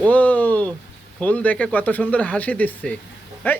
ও, ফুল দেখে কত সুন্দর হাসি দিচ্ছে। এই,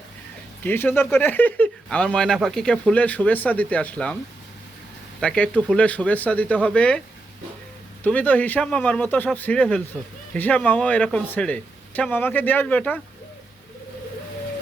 কি সুন্দর করে আমার ময়না পাখিকে ফুলের শুভেচ্ছা দিতে আসলাম। তাকে একটু ফুলের শুভেচ্ছা দিতে হবে। তুমি তো হিসাব মামার মতো সব ছিঁড়ে ফেলছো। হিসাব মামাও এরকম ছেড়ে। হিসাব মামাকে দিয়ে আসবে এটা?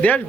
দিয়ে আসব?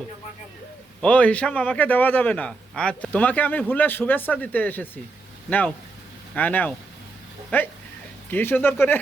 ও, হিসাব মামাকে দেওয়া যাবে না। আচ্ছা তোমাকে আমি ফুলের শুভেচ্ছা দিতে এসেছি। নাও হ্যাঁ নাও। এই কি সুন্দর করে?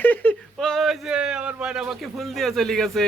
ওই যে আমার ময়না পাখি ফুল দিয়ে চলে গেছে।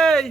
এই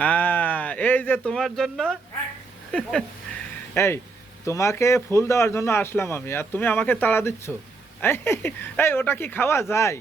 হ্যাঁ এই যে তোমার জন্য, এই, তোমাকে ফুল দেওয়ার জন্য আসলাম আমি, আর তুমি আমাকে তাড়া দিচ্ছ। এই, ওটা কি খাওয়া যায়?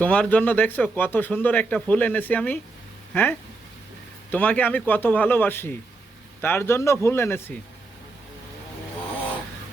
তোমার জন্য দেখছ, কত সুন্দর একটা ফুল এনেছি আমি হ্যাঁ? তোমাকে আমি কত ভালোবাসি। তার জন্য ফুল এনেছি।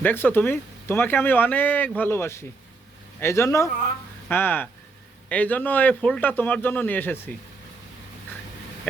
দেখছ তুমি? তোমাকে আমি অনেক ভালোবাসি। এই জন্য হ্যাঁ এই জন্য এই ফুলটা তোমার জন্য নিয়ে এসেছি।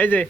এই যে।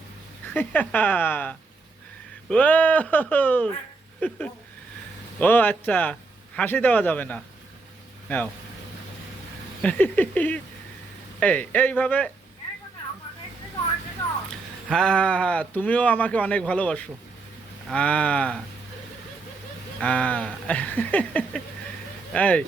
ও আচ্ছা হাসি দেওয়া যাবে না। নাও। এই, এইভাবে হ্যাঁ হ্যাঁ হ্যাঁ তুমিও আমাকে অনেক ভালোবাসো। এই,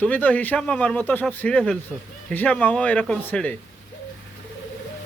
তুমি তো হিসাব মামার মতো সব ছিঁড়ে ফেলছো। হিসাব মামাও এরকম ছেড়ে।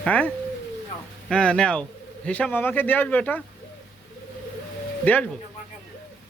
হ্যাঁ? হ্যাঁ নাও। হিসাব মামাকে দিয়ে আসবে এটা? দিয়ে আসব?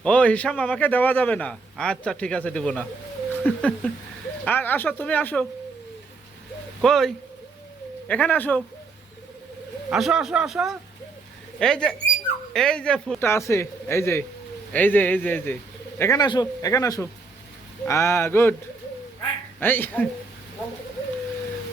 ও হিসাব মামাকে দেওয়া যাবে না। আচ্ছা ঠিক আছে, দিব না। আর আসো, তুমি আসো। কই? এখানে আসো। আসো আসো আসো। এই যে এই যে ফুলটা আছে, এই যে এই যে এই যে এই যে। এখানে আসো এখানে আসো। আ গুড এই,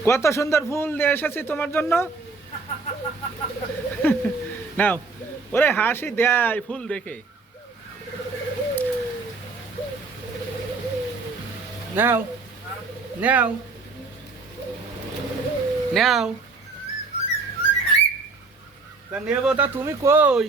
কত সুন্দর ফুল নিয়ে এসেছি তোমার জন্য। নাও, ওরে হাসি দেয় ফুল দেখে। নাও নাও নাও। তা নেব, তা তুমি কই?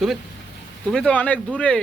তুমি তুমি তো অনেক দূরে।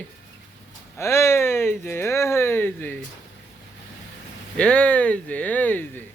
এই যে এই যে এই যে এই যে।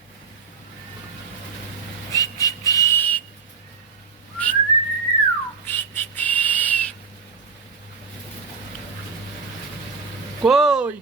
কই?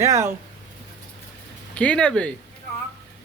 নাও। কি নেবে?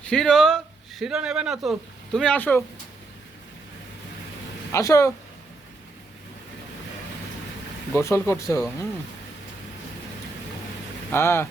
শিরো শিরো নেবে না তো। তুমি আসো। আসো। গোসল করছ? হুম। হ্যাঁ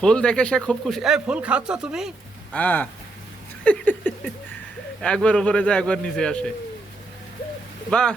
ফুল দেখে সে খুব খুশি। এই ফুল খাচ্ছ তুমি? হ্যাঁ একবার উপরে যায় একবার নিচে আসে। বাহ।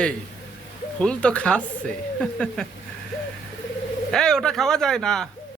এই ফুল তো খাচ্ছে। এই ওটা খাওয়া যায় না।